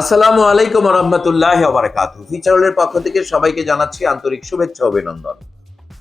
আসসালামু আলাইকুম রহমতুল্লাহ আবরকাত ফিচারলের পক্ষ থেকে সবাইকে জানাচ্ছি আন্তরিক শুভেচ্ছা, অভিনন্দন।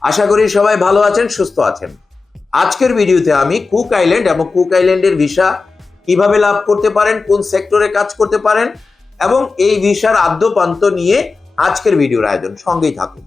আশা করি সবাই ভালো আছেন, সুস্থ আছেন। আজকের ভিডিওতে আমি কুক আইল্যান্ড এবং কুক আইল্যান্ডের ভিসা কীভাবে লাভ করতে পারেন, কোন সেক্টরে কাজ করতে পারেন এবং এই ভিসার আদ্যপান্ত নিয়ে আজকের ভিডিওর আয়োজন। সঙ্গেই থাকুন।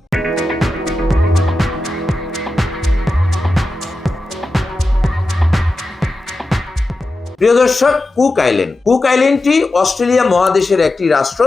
প্রিয় দর্শক, কুক আইল্যান্ড। কুক আইল্যান্ডটি অস্ট্রেলিয়া মহাদেশের একটি রাষ্ট্র।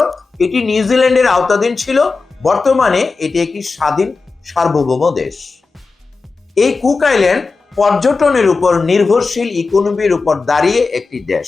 এটি নিউজিল্যান্ডের আওতাধীন ছিল। বর্তমানে এটি একটি স্বাধীন সার্বভৌম দেশ। এই কুক আইল্যান্ড পর্যটনের উপর নির্ভরশীল ইকোনমির উপর দাঁড়িয়ে একটি দেশ।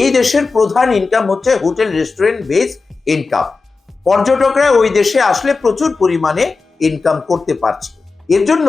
এই দেশের প্রধান ইনকাম হচ্ছে হোটেল, রেস্টুরেন্ট, বেস ইনকাম পর্যটকরা ওই দেশে আসলে প্রচুর পরিমাণে ইনকাম করতে পারছে। এর জন্য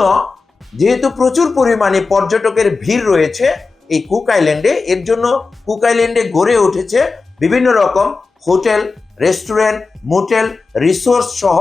যেহেতু প্রচুর পরিমাণে পর্যটকের ভিড় রয়েছে এই কুক আইল্যান্ডে এর জন্য কুক আইল্যান্ডে গড়ে উঠেছে বিভিন্ন রকম হোটেল, রেস্টুরেন্ট, মোটেল, রিসোর্স সহ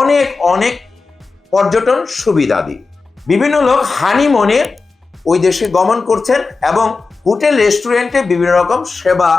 অনেক অনেক পর্যটন সুবিধাদি। বিভিন্ন লোক হানিমনে ওই দেশে গমন করছেন এবং হোটেল, রেস্টুরেন্টে বিভিন্ন রকম সেবা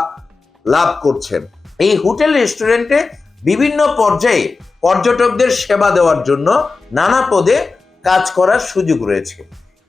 লাভ করছেন। এই হোটেল, রেস্টুরেন্টে বিভিন্ন পর্যায়ে পর্যটকদের সেবা দেওয়ার জন্য নানা পদে কাজ করার সুযোগ রয়েছে।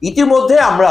ইতিমধ্যে আমরা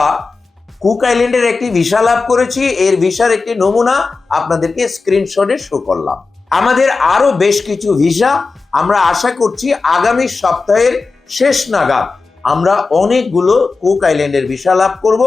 কুক আইল্যান্ডের একটি ভিসা লাভ করেছি। এর ভিসার একটি নমুনা আপনাদেরকে স্ক্রিনশটে শো করলাম। আমাদের আরও বেশ কিছু ভিসা। আমরা আশা করছি আগামী সপ্তাহের শেষ নাগাদ আমরা অনেকগুলো কুক আইল্যান্ডের ভিসা লাভ করব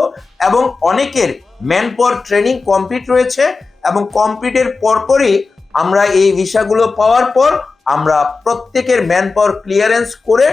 এবং অনেকের ম্যান পাওয়ার ট্রেনিং কমপ্লিট রয়েছে এবং কমপ্লিটের পরপরই আমরা এই ভিসাগুলো পাওয়ার পর আমরা প্রত্যেকের ম্যান পাওয়ার ক্লিয়ারেন্স করে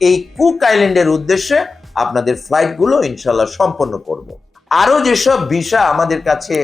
এই কুক আইল্যান্ডের উদ্দেশ্যে আপনাদের ফ্লাইটগুলো ইনশাল্লাহ সম্পন্ন করব। আরও যেসব ভিসা আমাদের কাছে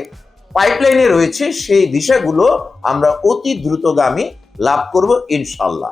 পাইপলাইনে রয়েছে, সেই ভিসাগুলো আমরা অতি দ্রুতগামী লাভ করব ইনশাল্লাহ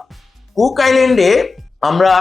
কুক আইল্যান্ডে আমরা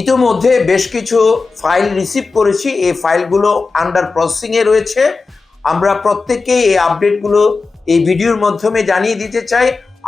ইতিমধ্যে বেশ কিছু ফাইল রিসিভ করেছি। এই ফাইলগুলো আন্ডার প্রসেসিংয়ে রয়েছে। আমরা প্রত্যেকেই এই আপডেটগুলো এই ভিডিওর মাধ্যমে জানিয়ে দিতে চাই।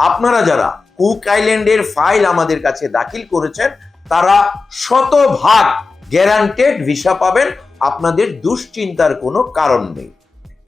আপনারা যারা কুক আইল্যান্ডের ফাইল আমাদের কাছে দাখিল করেছেন, তারা শতভাগ গ্যারান্টেড ভিসা পাবেন, আপনাদের দুশ্চিন্তার কোনো কারণ নেই।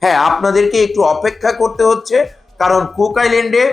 হ্যাঁ আপনাদেরকে একটু অপেক্ষা করতে হচ্ছে, কারণ কুক আইল্যান্ডে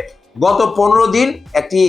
গত পনেরো দিন একটি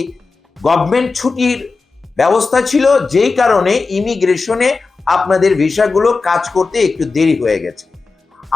গভর্নমেন্ট ছুটির ব্যবস্থা ছিল, যেই কারণে ইমিগ্রেশনে আপনাদের ভিসাগুলো কাজ করতে একটু দেরি হয়ে গেছে।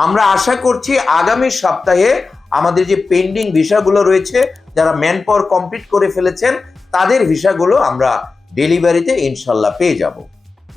আমরা আশা করছি আগামী সপ্তাহে আমাদের যে পেন্ডিং ভিসাগুলো রয়েছে, যারা ম্যান পাওয়ার কমপ্লিট করে ফেলেছেন, তাদের ভিসাগুলো আমরা ডেলিভারিতে ইনশাল্লাহ পেয়ে যাব।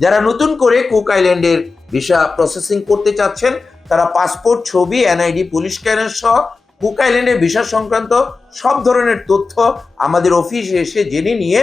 যারা নতুন করে কুক আইল্যান্ডের ভিসা প্রসেসিং করতে চাচ্ছেন, তারা পাসপোর্ট, ছবি, এনআইডি, পুলিশ ক্লিয়ারেন্স সহ কুক আইল্যান্ডের ভিসা সংক্রান্ত সব ধরনের তথ্য আমাদের অফিসে এসে জেনে নিয়ে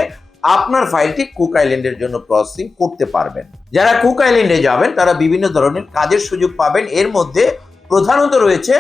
আপনার ফাইলটি কুক আইল্যান্ডের জন্য প্রসেসিং করতে পারবেন। যারা কুক আইল্যান্ডে যাবেন, তারা বিভিন্ন ধরনের কাজের সুযোগ পাবেন। এর মধ্যে প্রধানত রয়েছে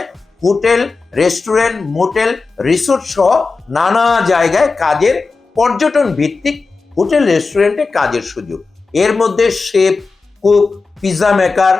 হোটেল, রেস্টুরেন্ট, মোটেল, রিসোর্ট সহ নানা জায়গায় কাজের পর্যটন ভিত্তিক হোটেল, রেস্টুরেন্টে কাজের সুযোগ। এর মধ্যে শেফ, কুক পিৎজা মেকার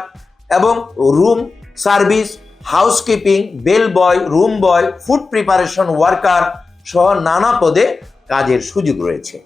এবং room service, housekeeping, bell boy, room boy, food preparation worker সহ নানা পদে কাজের সুযোগ রয়েছে।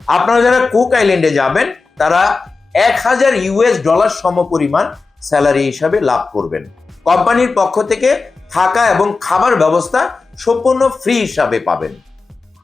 আপনারা যারা কুক আইল্যান্ডে যাবেন, তারা এক হাজার ইউএস ডলার সমপরিমাণ স্যালারি হিসাবে লাভ করবেন। কোম্পানির পক্ষ থেকে থাকা এবং খাবার ব্যবস্থা সম্পূর্ণ ফ্রি হিসাবে পাবেন।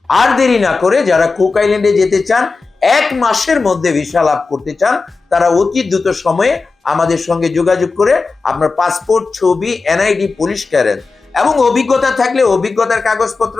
আর দেরি না করে যারা কুক আইল্যান্ডে যেতে চান এক মাসের মধ্যে ভিসা লাভ করতে চান, তারা অতি দ্রুত সময়ে আমাদের সঙ্গে যোগাযোগ করে আপনার পাসপোর্ট, ছবি, এনআইডি পুলিশ ক্লিয়ারেন্স এবং অভিজ্ঞতা থাকলে অভিজ্ঞতার কাগজপত্র,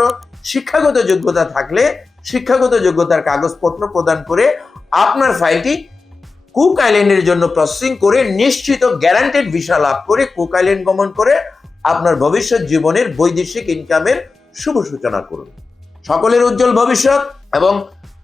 শিক্ষাগত যোগ্যতা থাকলে শিক্ষাগত যোগ্যতার কাগজপত্র প্রদান করে আপনার ফাইলটি কুক আইল্যান্ডের জন্য প্রসেসিং করে নিশ্চিত গ্যারান্টেড ভিসা লাভ করে কুক আইল্যান্ড গমন করে আপনার ভবিষ্যৎ জীবনের বৈদেশিক ইনকামের শুভ সূচনা করুন। সকলের উজ্জ্বল ভবিষ্যৎ এবং